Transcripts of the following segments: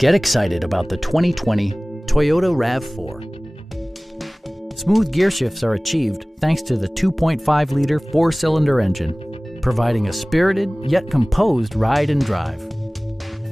Get excited about the 2020 Toyota RAV4. Smooth gear shifts are achieved thanks to the 2.5-liter four-cylinder engine, providing a spirited yet composed ride and drive.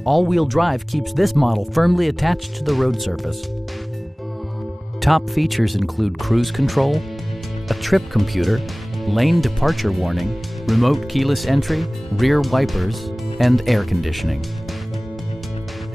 All-wheel drive keeps this model firmly attached to the road surface. Top features include cruise control, a trip computer, lane departure warning, remote keyless entry, rear wipers, and air conditioning.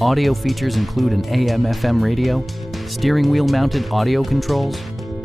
Audio features include an AM-FM radio, steering wheel mounted audio controls,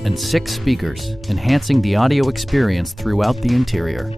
and six speakers, enhancing the audio experience throughout the interior.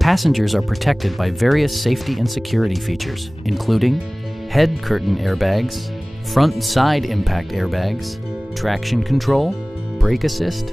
Passengers are protected by various safety and security features, including head curtain airbags, front side impact airbags, traction control, brake assist,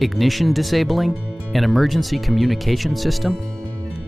ignition disabling, an emergency communication system,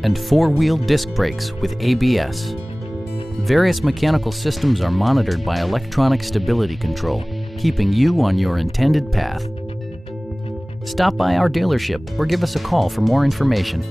and four-wheel disc brakes with ABS. Various mechanical systems are monitored by electronic stability control, keeping you on your intended path. Stop by our dealership or give us a call for more information.